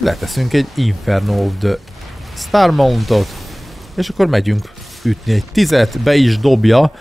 leteszünk egy Inferno of the Star Mountot, és akkor megyünk ütni egy tizet, be is dobja.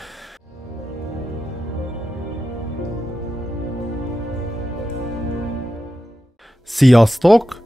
Sziasztok!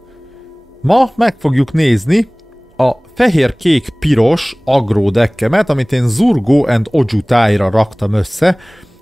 Ma meg fogjuk nézni a fehér-kék-piros agró dekkemet, amit én Zurgo and Ojutai-ra raktam össze.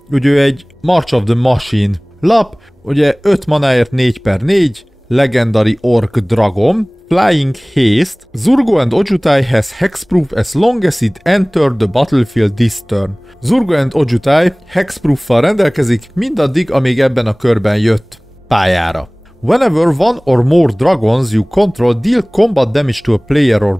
Ugye ő egy March of the Machine lap, ugye 5 manáért 4 per 4, Legendary Orc Dragon, Flying Haste, Zurgo and Ojutai has hexproof as long as it entered the battlefield this turn. Zurgo and Ojutai hexproof-val rendelkezik mindaddig, amíg ebben a körben jött pályára. Whenever one or more dragons you control deal combat damage to a player or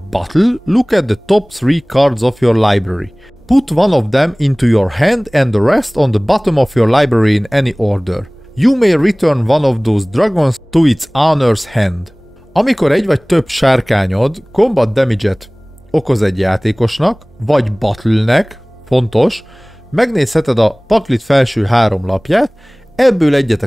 battle, look at the top three cards of your library. Put one of them into your hand and the rest on the bottom of your library in any order. You may return one of those dragons to its owner's hand. Amikor egy vagy több sárkányod combat damage-et okoz egy játékosnak, vagy battle-nek, fontos, megnézheted a paklit felső három lapját, ebből egyet a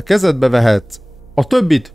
kezedbe vehetsz, a többit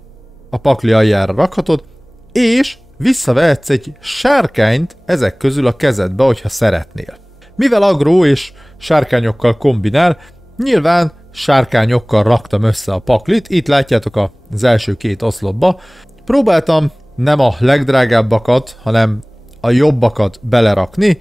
a pakli aljára rakhatod, és visszavehetsz egy sárkányt ezek közül a kezedbe, hogyha szeretnél. Mivel agró és sárkányokkal kombinál, nyilván sárkányokkal raktam össze a paklit, itt látjátok az első két oszlopba. Próbáltam nem a legdrágábbakat, hanem a jobbakat belerakni.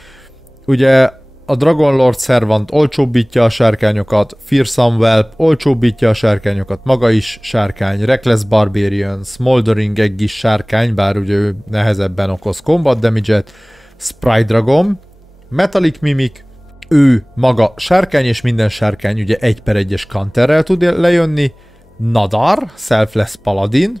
Ugye a Dragon Lord Servant olcsóbbítja a sárkányokat, Fearsome Whelp olcsóbbítja a sárkányokat, maga is sárkány, Reckless Barbarian, Smoldering Egg is sárkány, bár ugye ő nehezebben okoz combat damage-et, Sprite Dragon, Metallic Mimic, ő maga sárkány, és minden sárkány ugye egy per egyes counterrel tud lejönni, Nadar, Selfless Paladin,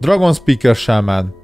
Dragon Speaker Shaman,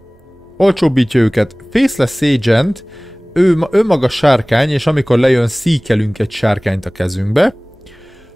olcsóbbítja őket, Faceless Agent, ő önmaga sárkány, és amikor lejön, szíkelünk egy sárkányt a kezünkbe.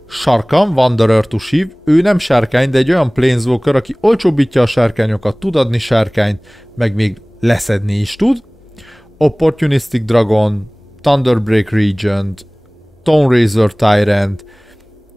Sarkam, Wanderer to Shiv, ő nem sárkány, de egy olyan Planeswalker, aki olcsóbbítja a sárkányokat, tud adni sárkányt, meg még leszedni is tud. Opportunistic Dragon, Thunderbreak Regent, Tone Tyrant,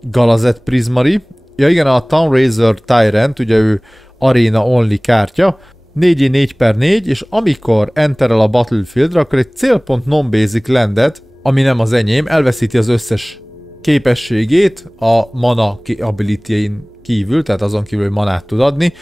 Galazet Prismari. Ja igen, a Razor Tyrant, ugye ő Arena Only kártya, 4 4 per 4, és amikor enterel a Battlefieldra, akkor egy célpont non-basic landet, ami nem az enyém, elveszíti az összes képességét a mana ability kívül, tehát azon kívül, hogy manát tud adni,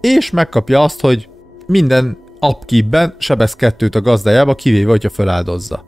és megkapja azt, hogy minden upkeepben sebez kettőt a gazdájába, kivéve, hogyha feláldozza.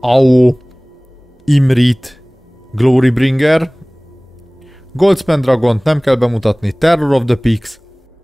Au, Imrit, Glorybringer, Goldspan Dragont nem kell bemutatni, Terror of the Peaks,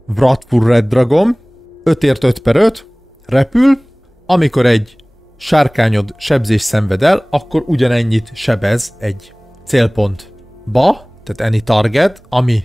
Vratfur Red Dragon, 5ért 5 per 5, repül, amikor egy sárkányod sebzés szenved el, akkor ugyanennyit sebez egy célpontba, tehát any target, ami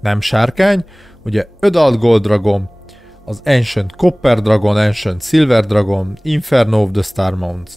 nem sárkány, ugye Ödalt Gold Dragon, az Ancient Copper Dragon, Ancient Silver Dragon, Inferno of the Star Mounts,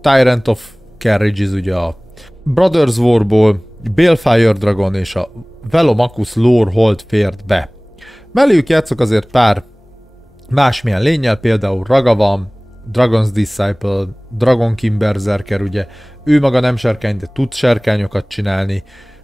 Tyrant of Carriages, ugye a Brothers Warból, Balefire Dragon és a Velomachus Lore Hold fért be. Melléjük játszok azért pár másmilyen lényel, például Raga van, Dragon's Disciple, Dragon Kimberzerker, ugye ő maga nem sárkány, de tud sárkányokat csinálni,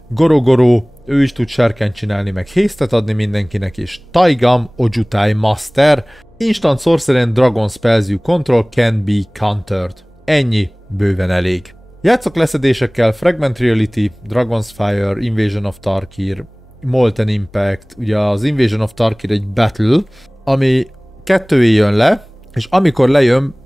Gorogoro, ő is tud sárkányt csinálni, meg hésztet adni mindenkinek, és Taigam Ojutai Master, Instant Sorcerer and Dragon Spells you control can be countered. Ennyi, bőven elég. Játszok leszedésekkel Fragment Reality, Dragon's Fire, Invasion of Tarkir, Molten Impact, ugye az Invasion of Tarkir egy battle, ami kettő jön le, és amikor lejön,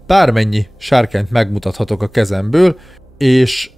bármennyi sárkányt megmutathatok a kezemből, és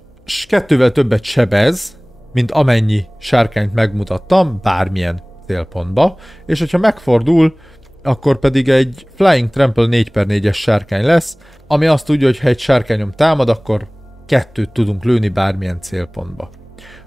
kettővel többet sebez, mint amennyi sárkányt megmutattam, bármilyen célpontba, és hogyha megfordul, akkor pedig egy Flying Trample 4x4-es sárkány lesz, ami azt tudja, hogy ha egy sárkányom támad, akkor kettőt tudunk lőni bármilyen célpontba.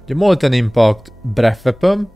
Ugye Molten Impact, Breath Weapon,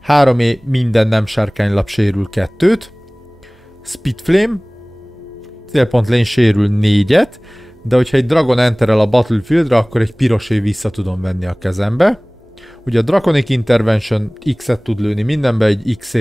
3 minden nem sárkánylap sérül kettőt, Spitflame, célpont lane sérül négyet, de hogyha egy Dragon enterel a Battlefieldre, akkor egy pirosé vissza tudom venni a kezembe. Ugye a Draconic Intervention X-et tud lőni mindenbe, egy x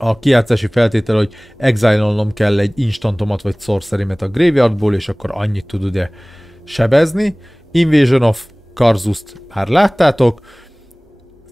a kiátszási feltétel, hogy exile kell egy instantomat vagy sorcery a graveyardból, és akkor annyit tud ugye sebezni. Invasion of Karzust már láttátok.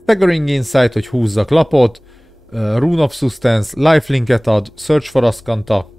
Staggering Insight, hogy húzzak lapot. uh, Rune of Substance, Lifelinket ad, Search for Ascanta,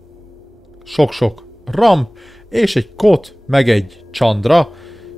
sok-sok ramp, és egy kot, meg egy csandra,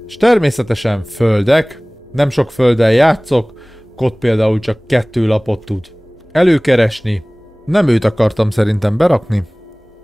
és természetesen földek, nem sok földdel játszok, kot például csak kettő lapot tud előkeresni, nem őt akartam szerintem berakni,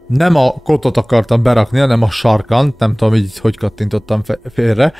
nem a kotot akartam berakni, hanem a sarkant, nem tudom, hogy hogy kattintottam félre.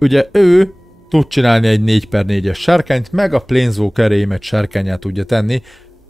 Ugye ő tud csinálni egy 4 per 4-es sárkányt, meg a Planeswalker egy sárkányát tudja tenni,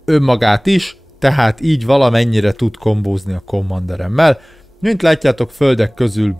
önmagát is, tehát így valamennyire tud kombózni a commanderemmel. Mint látjátok, földek közül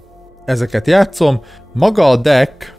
ezeket játszom. Maga a deck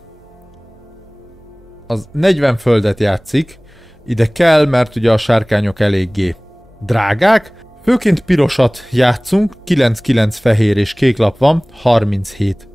az 40 földet játszik, ide kell, mert ugye a sárkányok eléggé drágák. Főként pirosat játszunk, 9-9 fehér és kék lap van, 37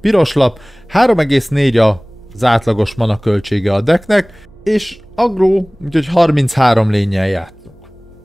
piros lap, 3,4 az átlagos mana költsége a decknek, és agró, úgyhogy 33 lényel játszunk.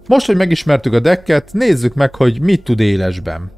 Most, hogy megismertük a decket, nézzük meg, hogy mit tud élesben.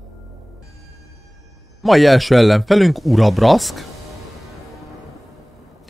Mai első ellenfelünk Urabrask.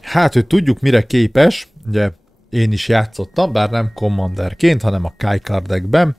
Hát, hogy tudjuk mire képes, ugye én is játszottam, bár nem commanderként, hanem a Kai deckben.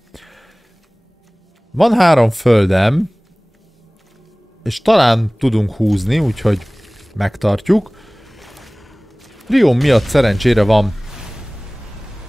Van három földem, és talán tudunk húzni, úgyhogy megtartjuk. Rion miatt szerencsére van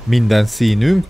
minden színünk,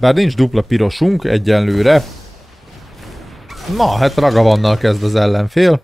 bár nincs dupla pirosunk egyenlőre. Na, hát Ragavannal kezd az ellenfél.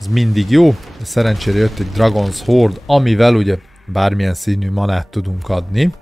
Ez mindig jó, de szerencsére jött egy Dragon's Horde, amivel ugye bármilyen színű manát tudunk adni.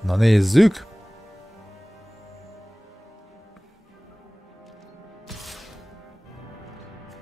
Na nézzük.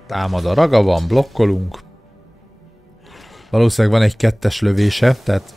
Támad a raga, van, blokkolunk. Valószínűleg van egy kettes lövése, tehát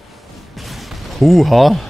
húha,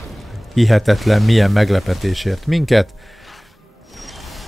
hihetetlen milyen meglepetésért minket.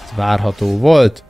Ez várható volt.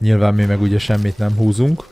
Nyilván mi meg ugye semmit nem húzunk.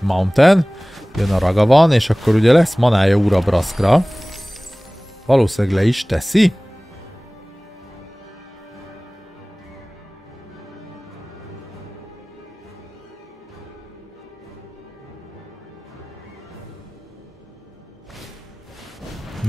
Mountain. Jön a raga van, és akkor ugye lesz manája Ura Braszkra. Valószínűleg le is teszi.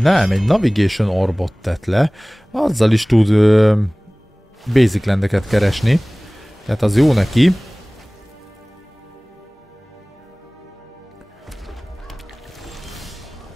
Nem, egy Navigation Orbot tett le. Azzal is tud ö, basic lendeket keresni. Tehát az jó neki.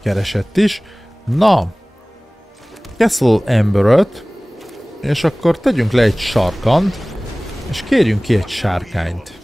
Keresett is. Na. Castle amber És akkor tegyünk le egy sarkant. És kérjünk ki egy sárkányt.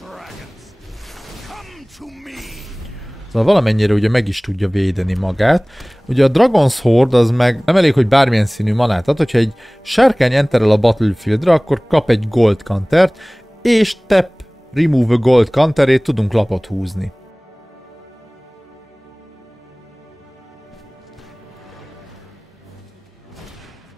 Szóval valamennyire ugye meg is tudja védeni magát. Ugye a Dragon's Horde az meg nem elég, hogy bármilyen színű manát ad, hogyha egy sárkány enterel a Battlefieldre, akkor kap egy gold countert, és tap remove a gold counterét tudunk lapot húzni.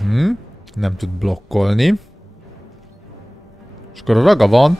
Uh mhm. -huh. Nem tud blokkolni. És akkor a raga van,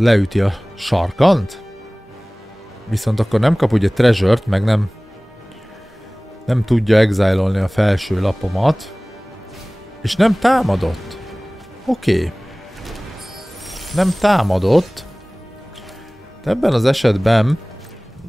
leüti a sarkant, viszont akkor nem kap ugye treasure meg nem nem tudja exilolni a felső lapomat, és nem támadott. Oké. Okay. Nem támadott. De ebben az esetben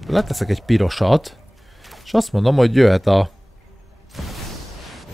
leteszek egy pirosat, és azt mondom, hogy jöhet a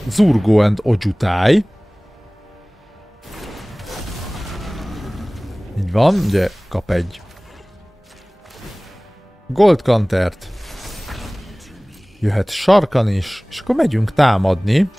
Zurgo and Ojutai. Így van, ugye kap egy Gold Counter-t. Jöhet sarkan is, és akkor megyünk támadni.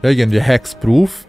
Ja igen, ugye Hexproof,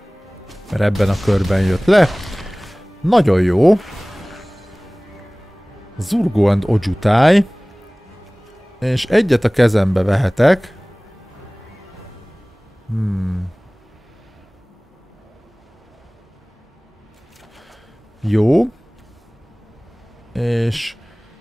mert ebben a körben jött le. Nagyon jó. Zurgo and Ojutai. És egyet a kezembe vehetek. Hmm. Jó. És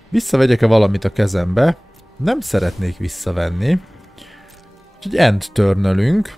visszavegyek-e valamit a kezembe? Nem szeretnék visszavenni. Úgyhogy end törnölünk.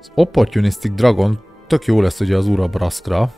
Az Opportunistic Dragon tök jó lesz ugye az Urabraskra.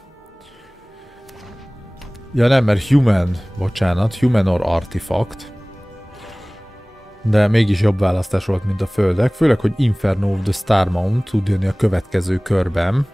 Ja nem, mert human, bocsánat, human or artifact. De mégis jobb választás volt, mint a földek. Főleg, hogy Inferno of the Star Mount tud jönni a következő körben.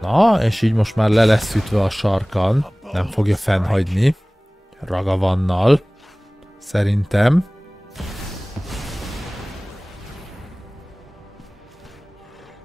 Na, és így most már le lesz ütve a sarkan. Nem fogja fennhagyni. Ragavannal. Szerintem.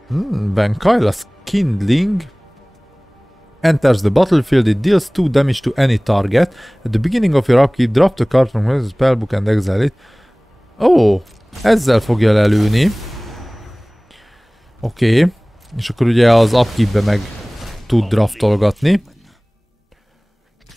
Hmm, ben Kaila's Kindling enters the battlefield, it deals 2 damage to any target. At the beginning of your upkeep, drop the card from the spellbook and exile it. Ó, oh, ezzel fogja lelőni. Oké. Okay. És akkor ugye az upkeepbe meg tud draftolgatni.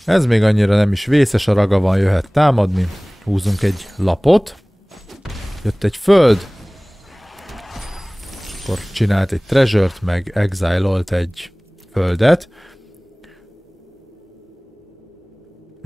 Ez még annyira nem is vészes, a raga van, jöhet támadni. Húzunk egy lapot. Jött egy föld. Akkor csinált egy treasure-t, meg exilolt egy földet.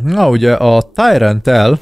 Na ugye a Tyrant-el,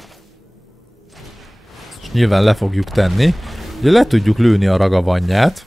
és nyilván le fogjuk tenni, ugye le tudjuk lőni a ragavanyját.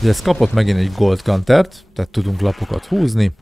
Ugye ez kapott megint egy Gold Counter-t, tehát tudunk lapokat húzni.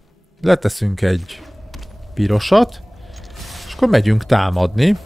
Leteszünk egy pirosat, és akkor megyünk támadni,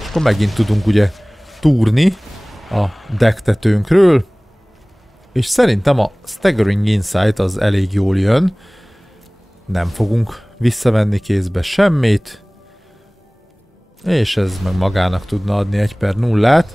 és akkor megint tudunk ugye túrni a dektetőnkről, és szerintem a Staggering Insight az elég jól jön. Nem fogunk visszavenni kézbe semmit. És ez meg magának tudna adni egy per nullát.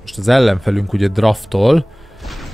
Most az ellenfelünk ugye draftol.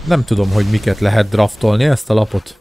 Nem tudom, hogy miket lehet draftolni, ezt a lapot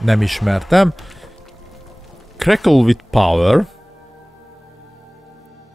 nem ismertem. Crackle with Power.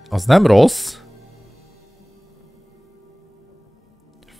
Az nem rossz.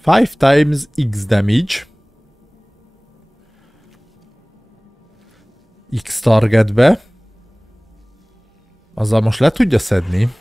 5 times X damage. X targetbe. Azzal most le tudja szedni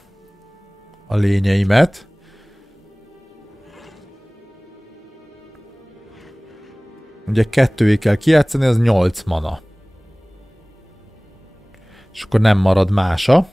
a lényeimet. Ugye kettőig kell kijátszani, az 8 mana. És akkor nem marad mása.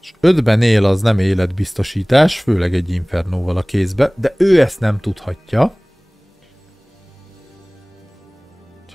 És ötben él az nem életbiztosítás, főleg egy Infernóval a kézbe, de ő ezt nem tudhatja.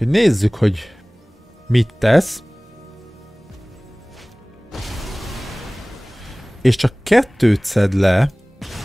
Úgyhogy nézzük, hogy mit tesz. És csak kettőt szed le.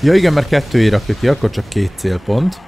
Ja igen, mert kettő rakja ki, akkor csak két célpont.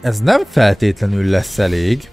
Ez nem feltétlenül lesz elég.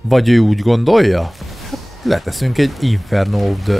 Vagy ő úgy gondolja? Hát leteszünk egy Inferno of the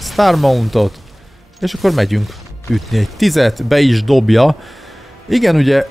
Star Mountot, és akkor megyünk ütni egy tizet, be is dobja. Igen, ugye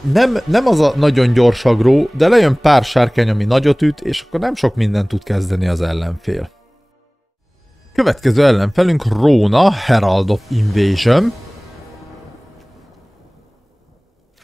nem, nem az a nagyon gyors agró, de lejön pár sárkány, ami nagyot üt, és akkor nem sok mindent tud kezdeni az ellenfél. Következő ellenfelünk Róna, Herald of Invasion.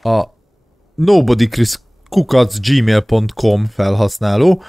A nobodychriskukac.gmail.com felhasználó.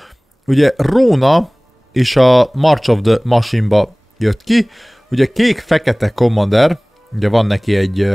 Ugye Róna és a March of the Machine-ba jött ki. Ugye kék-fekete Commander, ugye van neki egy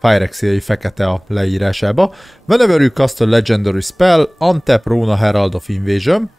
Phyrexiai fekete a leírásába. Whenever you cast a legendary spell, untap Runa Herald of Invasion.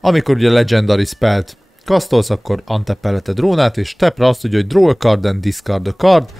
Amikor ugye legendary spellt kasztolsz, akkor untapelheted Rónát, és tapra azt ugye, hogy draw a card and discard a card.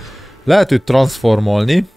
Lehet őt transformolni,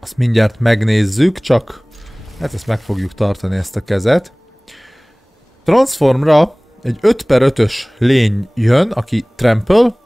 azt mindjárt megnézzük, csak hát ezt meg fogjuk tartani ezt a kezet. Transformra egy 5 per 5-ös lény jön, aki trample,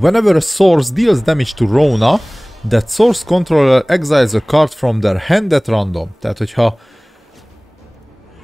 Whenever a source deals damage to Rona, that source controller exiles a card from their hand at random. Tehát, hogyha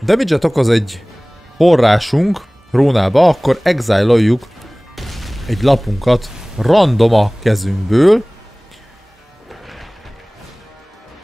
damage-et okoz egy forrásunk Rónába, akkor exiloljuk egy lapunkat random a kezünkből.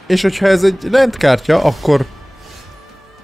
És hogyha ez egy landkártya, akkor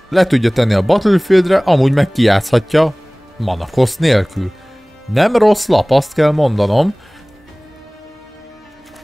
le tudja tenni a battlefieldre, amúgy meg kijátszhatja mana cost nélkül. Nem rossz lap, azt kell mondanom.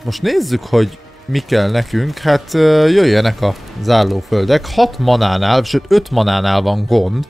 Most nézzük, hogy mi kell nekünk. Hát jöjjenek a zállóföldek. 6 manánál, sőt 5 manánál van gond.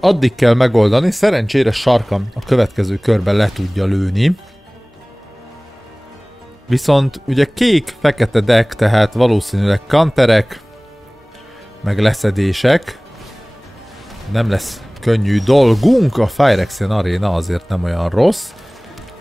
addig kell megoldani. Szerencsére sarkam a következő körben le tudja lőni. Viszont ugye kék-fekete deck, tehát valószínűleg kanterek, meg leszedések. Nem lesz könnyű dolgunk, a Phyrexian Arena azért nem olyan rossz.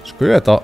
És akkor jöhet a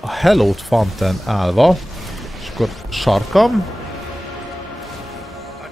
a Hellot Fountain állva, és akkor sarkam,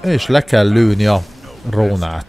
és le kell lőni a Rónát.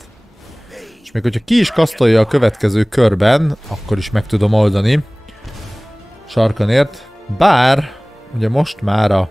És még hogyha ki is kasztolja a következő körben, akkor is meg tudom oldani. Sarkanért. Bár, ugye most már a,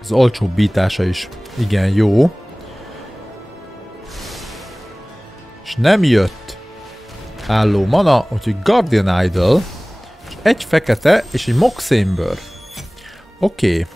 az olcsó is igen jó. És nem jött álló mana, úgyhogy Guardian Idol, és egy fekete és egy Moxamber. Oké. Okay.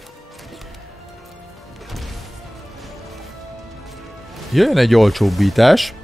Jöjjön egy olcsó bítás.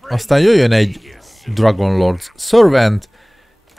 Aztán jöjjön egy Dragon Lord's Servant,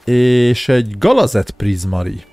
és egy Galazet Prismari.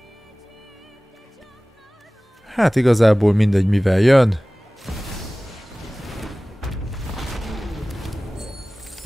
Hát igazából mindegy mivel jön.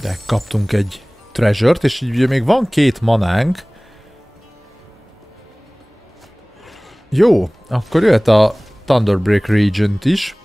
De kaptunk egy treasure-t, és így ugye még van két manánk. Jó, akkor jöhet a Thunderbreak Regent is.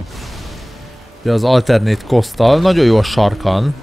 Ugye az alternate kosztal, nagyon jó a sarkan.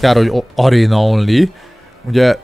Kár, hogy arena only. Ugye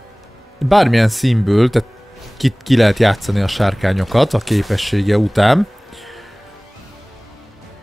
bármilyen színből, tehát ki, ki lehet játszani a sárkányokat a képessége után.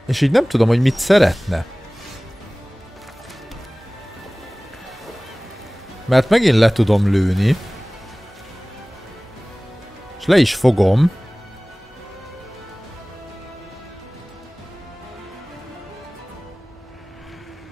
És így nem tudom, hogy mit szeretne. Mert megint le tudom lőni. És le is fogom.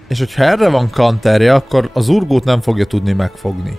És hogyha erre van kanterje, akkor az urgót nem fogja tudni megfogni.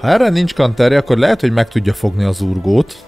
Ha erre nincs kanterje, akkor lehet, hogy meg tudja fogni az urgót.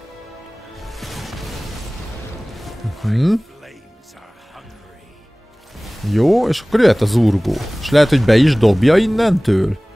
Uh. Jó, és akkor jöhet az urgó. És lehet, hogy be is dobja innentől.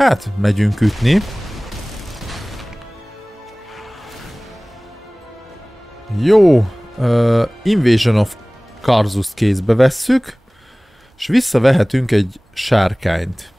Hát, megyünk ütni. Jó, uh, Invasion of Karzus kézbe vesszük. És visszavehetünk egy sárkányt.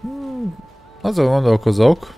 Hmm, azon gondolkozok.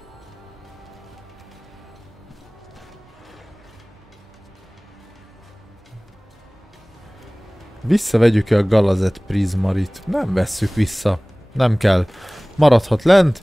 Visszavegyük-e a Galazet Prismarit? Nem vesszük vissza. Nem kell. Maradhat lent.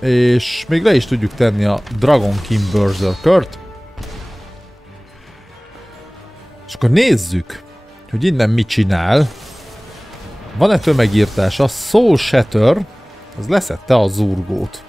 És még le is tudjuk tenni a Dragon King Berserkert. És akkor nézzük, hogy innen mit csinál. Van-e tömegírtás? A Soul Shatter, az leszette a zurgót.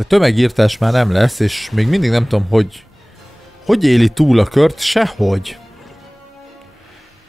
De tömegírtás már nem lesz, és még mindig nem tudom, hogy hogy éli túl a kört, sehogy.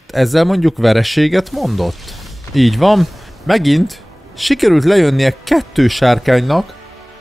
Ezzel mondjuk vereséget mondott. Így van, megint sikerült lejönnie kettő sárkánynak,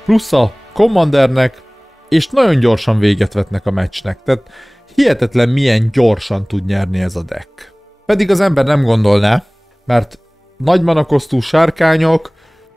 plusz a commandernek, és nagyon gyorsan véget vetnek a meccsnek. Tehát hihetetlen milyen gyorsan tud nyerni ez a deck. Pedig az ember nem gondolná, mert nagy manakosztú sárkányok,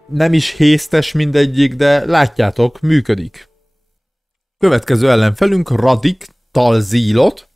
nem is héztes mindegyik, de látjátok, működik. Következő ellenfelünk Radik Talzilot.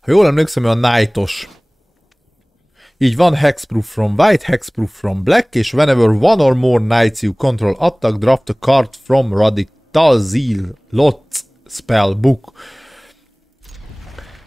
Ha jól emlékszem, a Knightos így van Hexproof from White, Hexproof from Black, és whenever one or more knights you control attack, draft a card from Radic Talzil Lot Spellbook.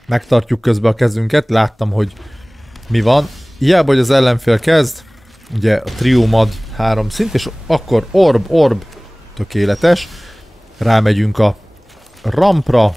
Megtartjuk közben a kezünket, láttam, hogy mi van. Hiába, hogy az ellenfél kezd, ugye a Triumad három szint, és akkor Orb, Orb, tökéletes. Rámegyünk a rampra.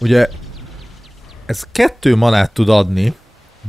Ugye ez kettő manát tud adni,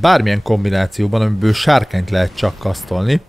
bármilyen kombinációban, amiből sárkányt lehet csak kasztolni.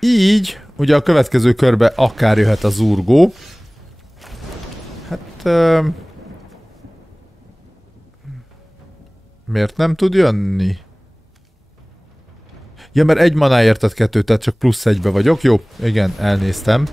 Így, ugye a következő körbe akár jöhet az urgó. Hát... Uh, miért nem tud jönni? Ja, mert egy manáért ad kettőt, tehát csak plusz egybe vagyok. Jó, igen, elnéztem.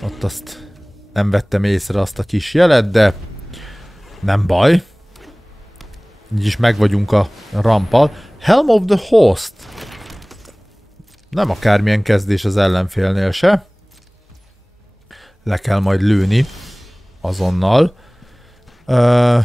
Ott azt nem vettem észre azt a kis jelet, de nem baj. Így is meg vagyunk a rampal. Helm of the Host. Nem akármilyen kezdés az ellenfélnél se. Le kell majd lőni. Azonnal. Uh,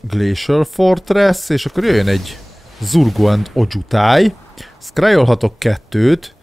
Glacial Fortress, és akkor jöjjön egy Zurgo and Ojutai. Scryolhatok kettőt.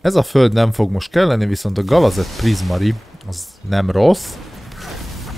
Ez a föld nem fog most kelleni, viszont a Galazet Prismari az nem rossz.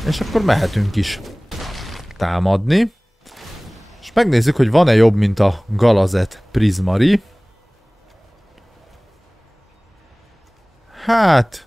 És akkor mehetünk is támadni. És megnézzük, hogy van-e jobb, mint a Galazet Prismari. Hát...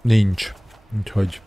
Nincs. Úgyhogy...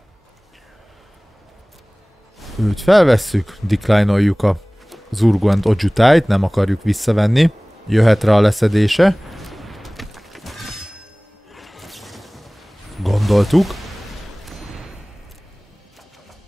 Őt felvesszük, decline-oljuk a Zurguant Ojutájt, nem akarjuk visszavenni. Jöhet rá a leszedése. Gondoltuk.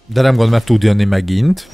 De nem gond, mert tud jönni megint.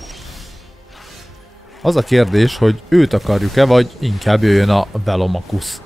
Az a kérdés, hogy őt akarjuk-e, vagy inkább jöjjön a Velomacus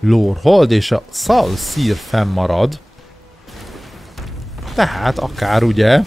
Lordhold, és a Salsir fennmarad. Tehát akár ugye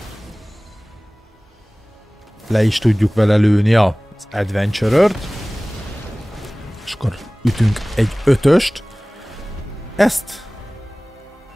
le is tudjuk vele lőni az Adventurer-t. És akkor ütünk egy ötöst. Ezt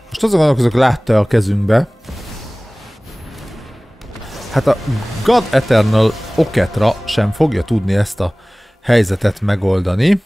most azon gondolkozok, látta a kezünkbe. Hát a God Eternal Oketra sem fogja tudni ezt a helyzetet megoldani.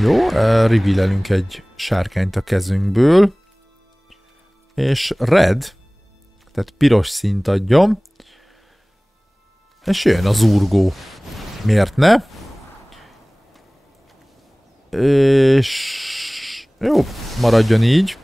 Jó, revealelünk egy sárkányt a kezünkből. És red, tehát piros szint adjon. És jön az urgó. Miért ne? És jó, maradjon így.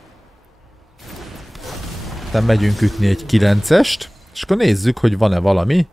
Tehát megyünk ütni egy 9-est, és akkor nézzük, hogy van-e valami.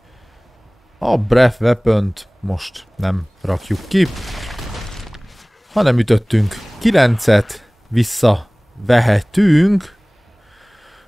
A Breath weapon most nem rakjuk ki, hanem ütöttünk 9-et, visszavehetünk,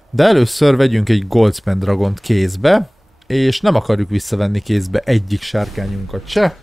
de először vegyünk egy Goldspan Dragont kézbe, és nem akarjuk visszavenni kézbe egyik sárkányunkat se.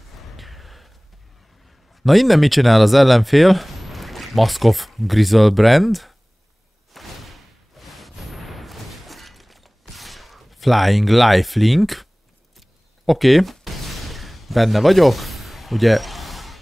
Na innen mit csinál az ellenfél? Mask of Grizzlebrand. Flying Lifelink. Oké. Okay. Benne vagyok. Ugye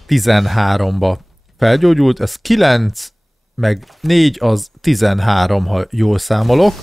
13-ba felgyógyult, ez 9, meg 4 az 13, ha jól számolok.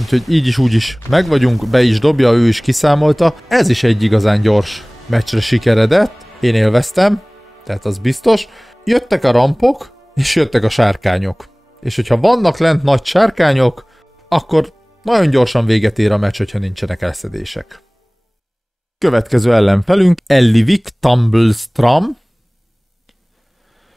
Úgyhogy így is úgy is megvagyunk, be is dobja, ő is kiszámolta. Ez is egy igazán gyors meccsre sikeredett, én élveztem, tehát az biztos. Jöttek a rampok, és jöttek a sárkányok. És hogyha vannak lent nagy sárkányok, akkor nagyon gyorsan véget ér a meccs, hogyha nincsenek elszedések. Következő ellenfelünk Ellivik Tumblestram.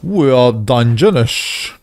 Új, a dungeonös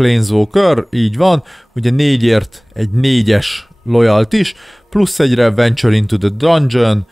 Planeswalker, így van. Ugye négyért egy négyes loyalt is, plusz egyre Venture into the Dungeon,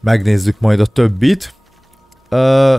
Megnézzük majd a többit. Uh,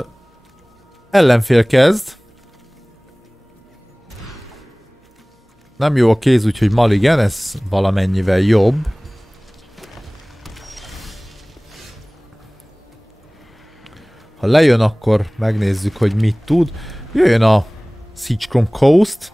ellenfél kezd. Nem jó a kéz, úgyhogy Maligen, ez valamennyivel jobb. Ha lejön, akkor megnézzük, hogy mit tud. Jöjjön a Siegechrome Coast.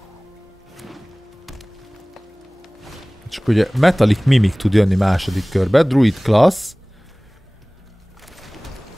Csak ugye Metallic Mimic tud jönni második körbe. Druid Class.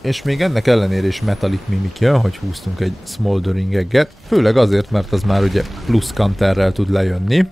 És még ennek ellenére is Metallic Mimic jön, hogy húztunk egy Smoldering Egget. Főleg azért, mert az már ugye plusz counterrel tud lejönni.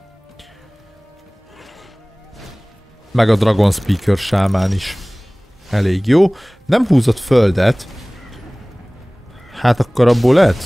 Meg a Dragon Speaker sámán is elég jó. Nem húzott földet. Hát akkor abból lehet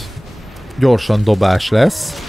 gyorsan dobás lesz.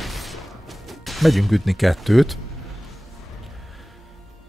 Megyünk ütni kettőt.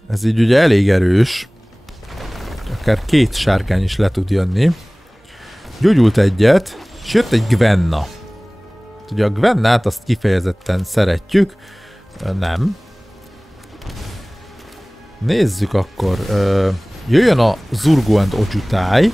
Ez így ugye elég erős. Akár két sárkány is le tud jönni. Gyógyult egyet, és jött egy Gwenna. Ugye a Gwennát azt kifejezetten szeretjük. Nem. Nézzük akkor. jöjjön a Zurgo and Ojutai,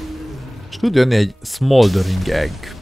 és tud jönni egy Smoldering Egg.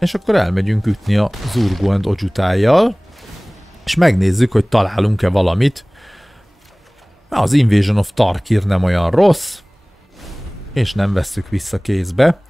És akkor elmegyünk ütni a Zurgo and Ojutai-jal, és megnézzük, hogy találunk-e valamit. Az Invasion of Tarkir nem olyan rossz, és nem vesszük vissza kézbe.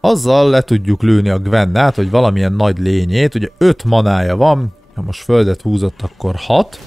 Azzal le tudjuk lőni a Gwennát, hogy valamilyen nagy lényét, ugye 5 manája van, ha most földet húzott, akkor 6.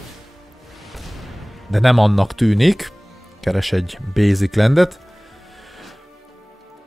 De nem annak tűnik. Keres egy basic landet.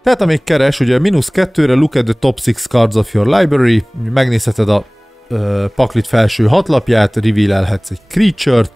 Tehát amíg keres, ugye mínusz 2-re look at the top 6 cards of your library, megnézheted a uh, paklit felső hatlapját, reveal-elhetsz egy creature-t,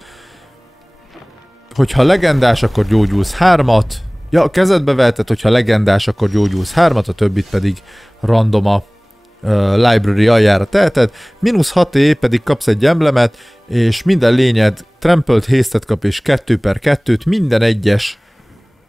hogyha legendás, akkor gyógyulsz hármat, Ja, kezedbe veheted, hogyha legendás, akkor gyógyulsz hármat, a többit pedig random a uh, library aljára teheted. Minusz 6 é pedig kapsz egy emblemet, és minden lényed trampled haste kap és 2 per 2-t minden egyes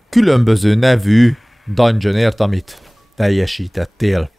különböző nevű dungeonért, amit teljesítettél.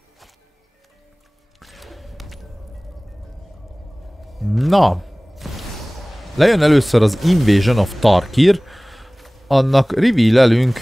Na, lejön először az Invasion of Tarkir, annak reveal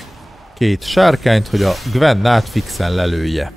két sárkányt, hogy a Gwen fixen lelője.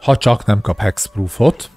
Ha csak nem kap hexproofot.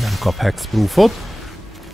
Nem kap hexproofot.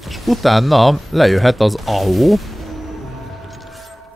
És utána lejöhet az AO.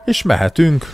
És mehetünk.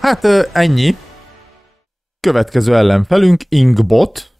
Hát ennyi. Következő ellenfelünk Ingbot.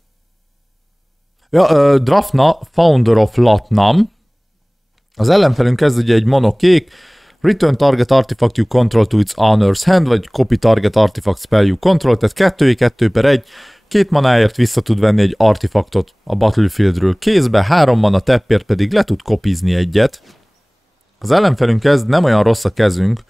Ja, Drafna, Founder of Latnam. Az ellenfelünk ez ugye egy monokék, Return target artifact you control to its owner's hand, vagy copy target artifact spell you control, tehát 2 2 per 1, két manáért vissza tud venni egy artefaktot a Battlefieldről kézbe, három mana teppért pedig le tud kopizni egyet. Az ellenfelünk ez nem olyan rossz a kezünk,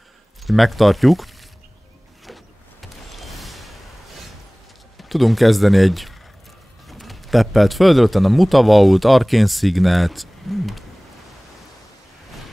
hogy megtartjuk. Tudunk kezdeni egy teppelt földről, utána Mutavault, Arcane Signet.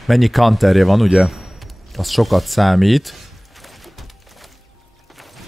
Mennyi counterje van, ugye? Az sokat számít.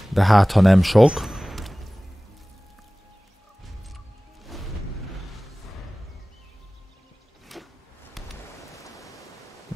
De hát, ha nem sok.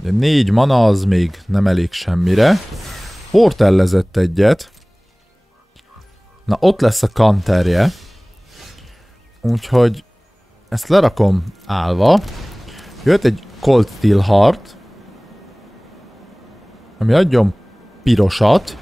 Ugye négy mana az még nem elég semmire. Portellezett egyet. Na ott lesz a kanterje. Úgyhogy ezt lerakom állva. Jött egy Cold Steel Heart. Ami adjon pirosat.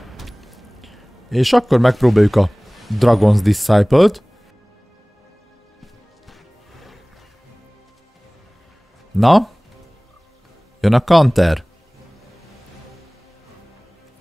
És akkor megpróbáljuk a Dragon's Disciple-t. Na? Jön a counter.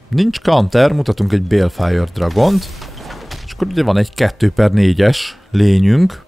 Nincs counter, mutatunk egy Balefire Dragont. És akkor ugye van egy 2 per 4-es lényünk.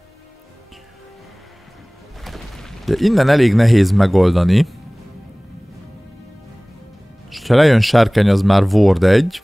De innen elég nehéz megoldani. És ha lejön sárkány, az már Ward 1.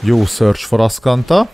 Jó Search for Ascanta.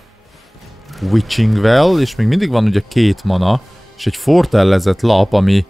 Witching Well, és még mindig van ugye két mana, és egy fortellezett lap, ami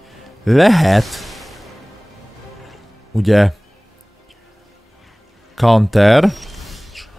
lehet ugye counter,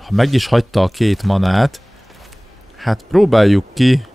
ha meg is hagyta a két manát, hát próbáljuk ki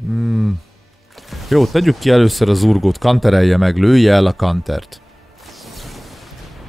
Hmm. Jó, tegyük ki először az urgót, kanterelje meg, lője el a kantert.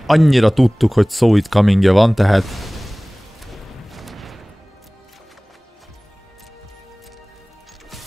Annyira tudtuk, hogy So It coming van, tehát...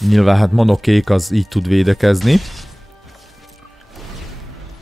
Nyilván hát monokék az így tud védekezni.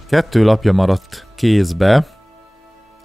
Kettő lapja maradt kézbe.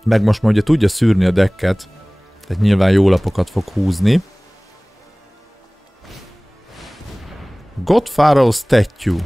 Meg most már ugye tudja szűrni a dekket. Tehát nyilván jó lapokat fog húzni. Godfather Statue.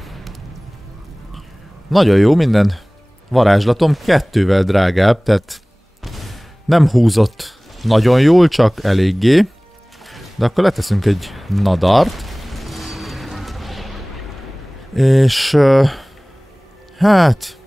Nagyon jó, minden varázslatom kettővel drágább, tehát nem húzott nagyon jól, csak eléggé. De akkor leteszünk egy nadart. És... Hát...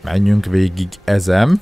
Menjünk végig ezem.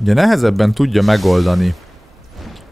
Ugye nehezebben tudja megoldani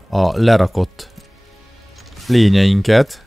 a lerakott lényeinket.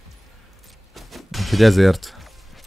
Úgyhogy ezért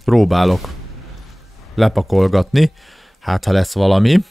próbálok lepakolgatni. Hát, ha lesz valami.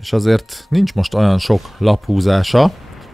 És azért nincs most olyan sok laphúzása.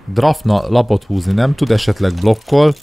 Drafna lapot húzni nem tud, esetleg blokkol.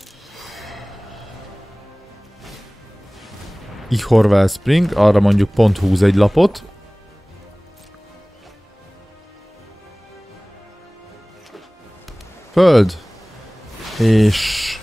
Ihorvel Spring, arra mondjuk pont húz egy lapot. Föld. És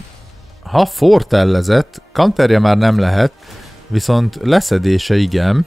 ha fortellezett, kanterje már nem lehet, viszont leszedése igen.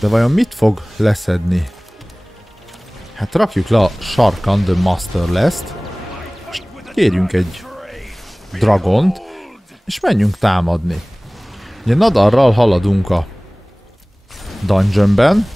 De vajon mit fog leszedni? Hát rakjuk le a Sharkan the Master lesz és kérjünk egy dragont, és menjünk támadni. Ugye Nadarral haladunk a dungeonben,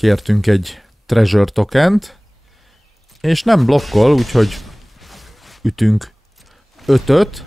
Kértünk egy treasure tokent. És nem blokkol, úgyhogy ütünk ötöt.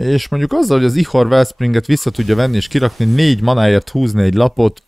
És mondjuk azzal, hogy az Ihor Wellspringet vissza tudja venni és kirakni négy manáért húzni egy lapot,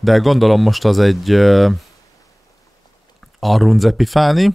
de gondolom most az egy uh, Arrunz Epifáni.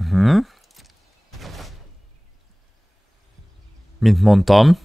Uh mhm. -huh. Mint mondtam,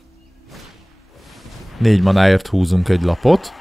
négy manáért húzunk egy lapot.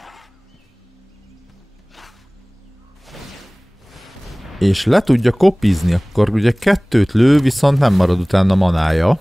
És le tudja kopizni, akkor ugye kettőt lő, viszont nem marad utána manája.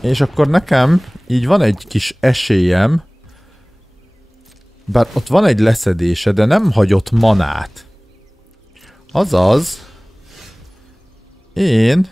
És akkor nekem így van egy kis esélyem, bár ott van egy leszedése, de nem hagyott manát. Azaz, én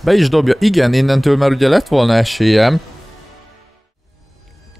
be is dobja. Igen, innentől már ugye lett volna esélyem.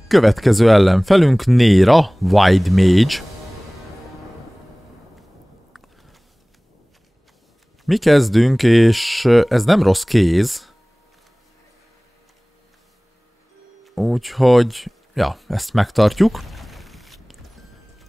Következő ellenfelünk Néra, Wide Mage. Mi kezdünk, és ez nem rossz kéz. Úgyhogy, ja, ezt megtartjuk.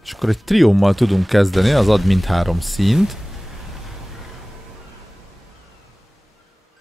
És akkor egy triommal tudunk kezdeni, az ad mind három színt.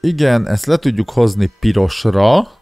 Igen, ezt le tudjuk hozni pirosra.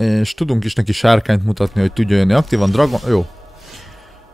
És tudunk is neki sárkányt mutatni, hogy tudja jönni aktívan. Dragon... Jó.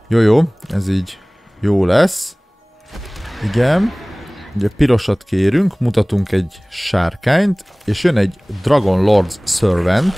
Jó, jó. Ez így jó lesz. Igen. Ugye pirosat kérünk, mutatunk egy sárkányt, és jön egy Dragon Lord's Servant.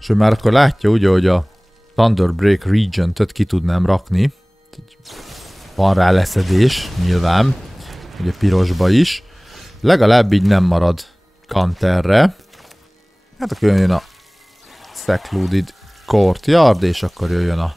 És ő már akkor látja ugye, hogy a Thunderbreak Regent-öt ki tudnám rakni. Van rá leszedés, nyilván. Ugye pirosba is. Legalább így nem marad Kanterre. Hát akkor jön a Secluded Courtyard, és akkor jöjjön a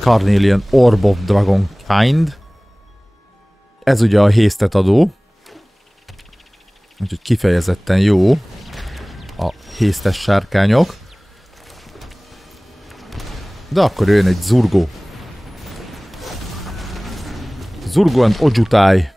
Carnelian Orb of Dragon. Ez ugye a hésztet adó. Úgyhogy kifejezetten jó a hésztes sárkányok. De akkor jön egy zurgó. Zurgó and Ojutai.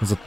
Ez a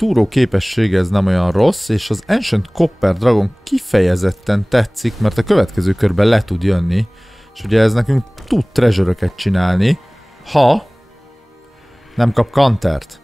túró képessége ez nem olyan rossz, és az Ancient Copper Dragon kifejezetten tetszik, mert a következő körben le tud jönni. És ugye ez nekünk tud treasure csinálni, ha nem kap kantert.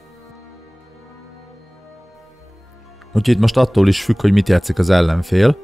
Úgyhogy itt most attól is függ, hogy mit játszik az ellenfél.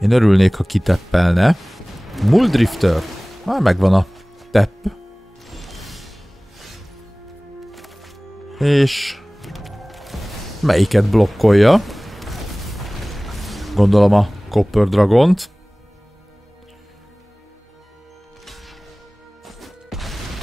Én örülnék, ha kiteppelne. Muldrifter. Már megvan a tepp. És... Melyiket blokkolja? Gondolom a Copper Dragont.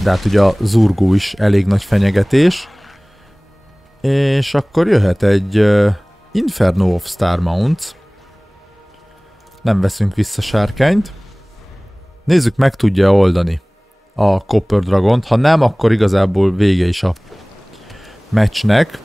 De hát ugye a zurgó is elég nagy fenyegetés. És akkor jöhet egy uh, Inferno of Star Mounts. Nem veszünk vissza sárkányt. Nézzük, meg tudja oldani a Copper Dragont. Ha nem, akkor igazából vége is a meccsnek.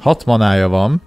Hat manája van.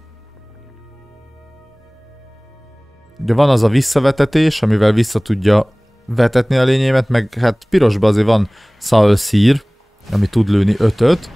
De van az a visszavetetés, amivel vissza tudja vetetni a lényémet, meg hát pirosban azért van Saul Seer, ami tud lőni 5-öt.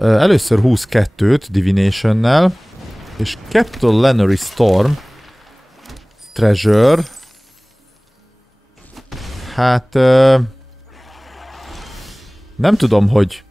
Először 22-t Divination-nel, és Capital Lenary Storm, Treasure, hát nem tudom, hogy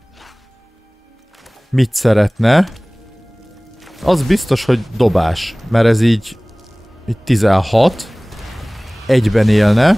mit szeretne. Az biztos, hogy dobás, mert ez így, így 16, egyben élne.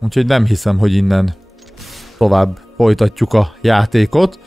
Úgyhogy nem hiszem, hogy innen tovább folytatjuk a játékot.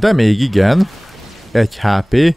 De még igen, egy HP.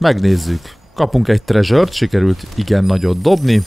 Megnézzük. Kapunk egy treasure sikerült igen nagyot dobni.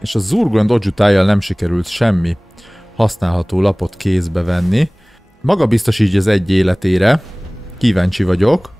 És a Zurgond Ojutájjal nem sikerült semmi használható lapot kézbe venni. Maga biztos így az egy életére. Kíváncsi vagyok.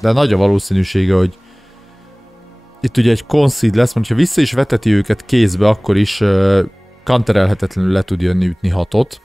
De nagy a valószínűsége, hogy itt ugye egy concede lesz, mert ha vissza is veteti őket kézbe, akkor is uh, kanterelhetetlenül le tud jönni ütni hatot.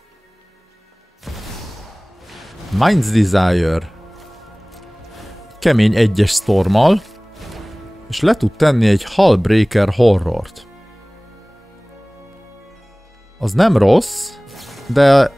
Minds Desire. Kemény egyes stormal. És le tud tenni egy Hullbreaker horrort. Az nem rossz, de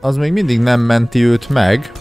az még mindig nem menti őt meg.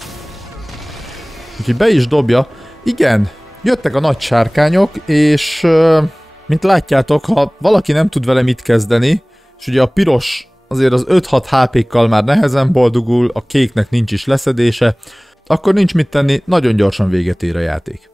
Úgyhogy be is dobja. Igen, jöttek a nagy sárkányok, és mint látjátok, ha valaki nem tud vele mit kezdeni, és ugye a piros azért az 5-6 HP-kkal már nehezen boldogul, a kéknek nincs is leszedése, akkor nincs mit tenni, nagyon gyorsan véget ér a játék.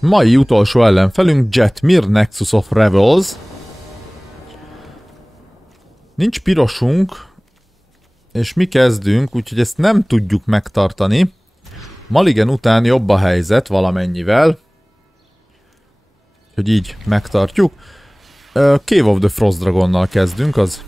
Mai utolsó ellenfelünk Jetmir Nexus of Revels. Nincs pirosunk, és mi kezdünk, úgyhogy ezt nem tudjuk megtartani. Maligen után jobb a helyzet valamennyivel, hogy így megtartjuk. Cave of the Frost Dragonnal kezdünk, az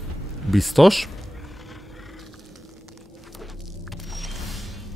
biztos.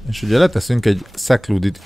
És ugye leteszünk egy Secluded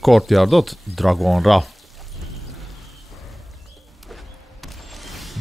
Courtyardot Dragonra.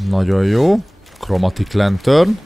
Nagyon jó. Chromatic Lantern.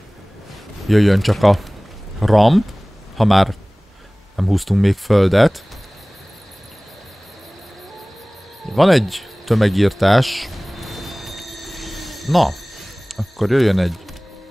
Jöjjön csak a ramp, ha már nem húztunk még földet. Van egy tömegírtás. Na, akkor jöjjön egy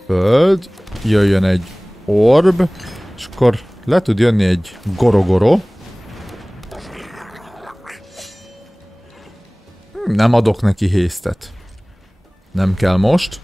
föld, jöjjön egy orb, és akkor le tud jönni egy gorogoro. Nem adok neki hésztet. Nem kell most.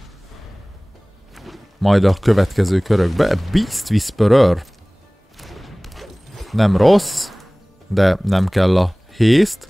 Majd a következő körökbe. Beast Whisperer. Nem rossz, de nem kell a hészt.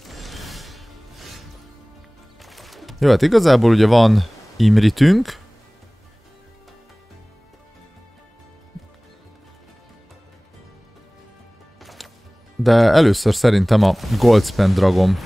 Jó, hát igazából ugye van Imritünk. De először szerintem a Goldspan Dragon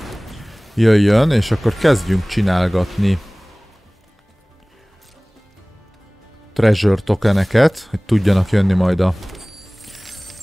jöjjön, és akkor kezdjünk csinálgatni treasure tokeneket, hogy tudjanak jönni majd a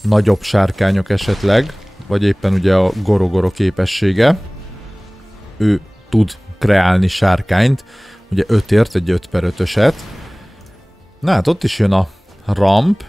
nagyobb sárkányok esetleg, vagy éppen ugye a gorogoro képessége. Ő tud kreálni sárkányt, ugye 5ért, egy 5 per 5-öset. Na hát ott is jön a ramp.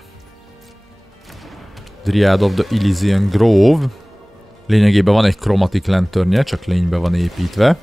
Dryad of the Elysian Grove. Lényegében van egy chromatic lanternje, csak lénybe van építve.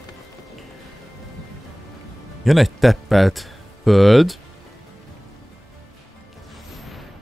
Jön egy teppelt föld.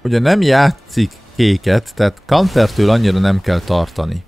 Ugye nem játszik kéket, tehát countertől annyira nem kell tartani.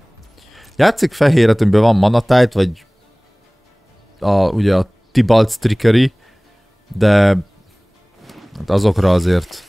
Játszik fehéret, amiben van manatite, vagy a, ugye a Tibalt's Trickery, de hát azokra azért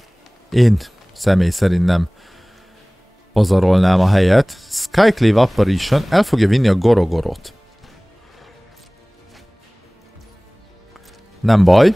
én személy szerint nem pazarolnám a helyet. Skyclave Apparition el fogja vinni a Gorogorot. Nem baj.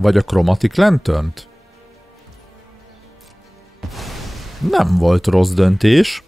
Vagy a Chromatic lantern -t? Nem volt rossz döntés.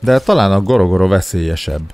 De talán a gorogoro veszélyesebb.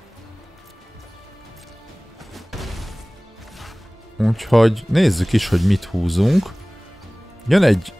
Úgyhogy nézzük is, hogy mit húzunk. Jön egy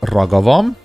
ragavam.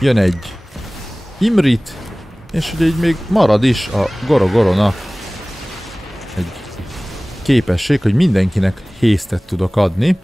Jön egy imrit. És ugye így még marad is a gorogoronak egy képesség, hogy mindenkinek hésztet tudok adni.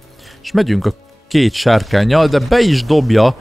És megyünk a két sárkányjal, de be is dobja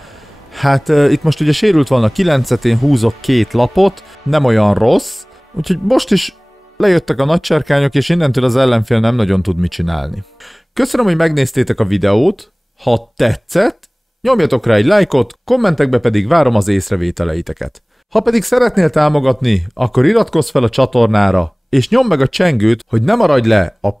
Hát uh, itt most ugye sérült volna 9-et, én húzok két lapot, nem olyan rossz, úgyhogy most is lejöttek a nagysárkányok, és innentől az ellenfél nem nagyon tud mit csinálni. Köszönöm, hogy megnéztétek a videót, ha tetszett, nyomjatok rá egy lájkot, kommentekbe pedig várom az észrevételeiteket. Ha pedig szeretnél támogatni, akkor iratkozz fel a csatornára, és nyomd meg a csengőt, hogy ne maradj le a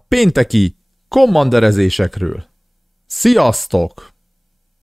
pénteki kommanderezésekről. Sziasztok!